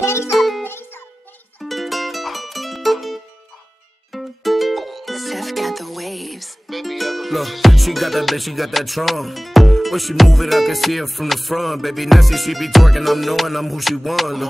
Look, she got that bitch, she got that Tron. When she move it, I can see it from the front. Baby, Nancy, she be twerking, I'm knowing I'm who she want.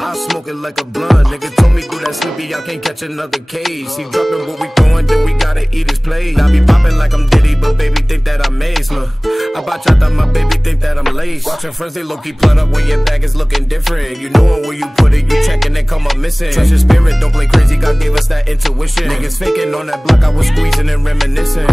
I smoke it like a blunt. Nigga told me through that slippy, I can't catch another case. He dropping what we throwing, then we gotta eat his plate. I be popping like I'm Diddy, but baby think that I'm Mase. Look, I bought out my baby think that I'm lace. Watching friends, they low key plot up when your bag is looking different. You knowin' where you put it, you checking, they come up missing. Trust your spirit, don't play crazy, God gave us that intuition. Niggas faking on that block, I was squeezing and reminiscing.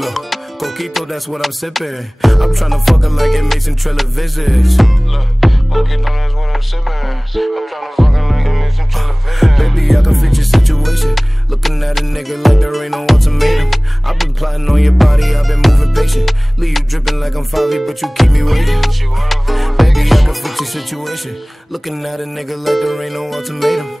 Look. Coquito, that's what I'm sipping. I'm tryna fuck her like it makes some trailer visits. Look, Coquito, that's what I'm sipping. I'm tryna fuck her like it makes some trailer visits. Baby, I can fix your situation. Looking at a nigga like there ain't no ultimatum. I've been plotting on your body, I've been moving patient. Leave you dripping like I'm Favi, but you keep me waiting. She wanna fuck with Baby, I can fix your situation. Looking at a nigga like there ain't no ultimatum.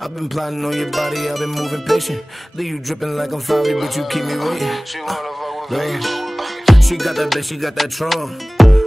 I've been plotting on your body, I've been moving patient. Leave you dripping like I'm Favi, but you keep me waiting. She wanna fuck with Yeah. She got that bitch, she got that trunk.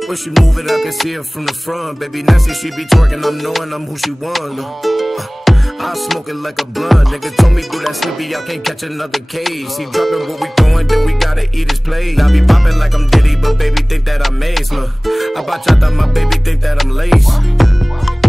When she move it, I can see it from the front. Baby, nasty, she be twerking, I'm knowing I'm who she want. Uh, I smoke it like a blunt. Nigga told me do that snippy, I can't catch another case. He dropping what we throwing, then we gotta eat his plate. I be popping like I'm Diddy, but baby think that I'm Mase. Look, I bought y'all my baby think that I'm lace.